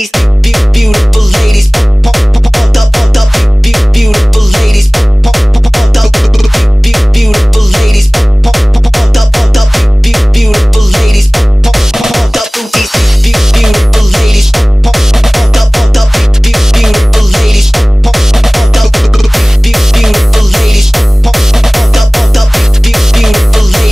These.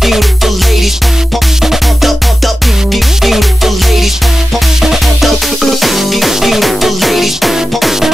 Beautiful ladies, beautiful ladies, beautiful ladies.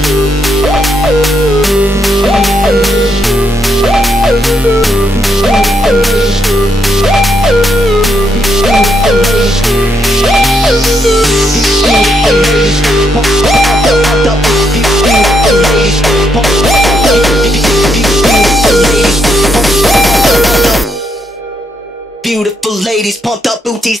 Beautiful ladies, pumped up booties.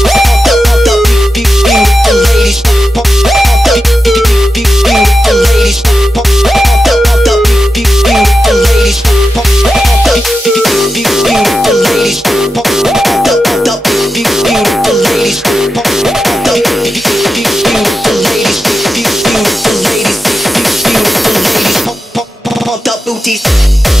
booties.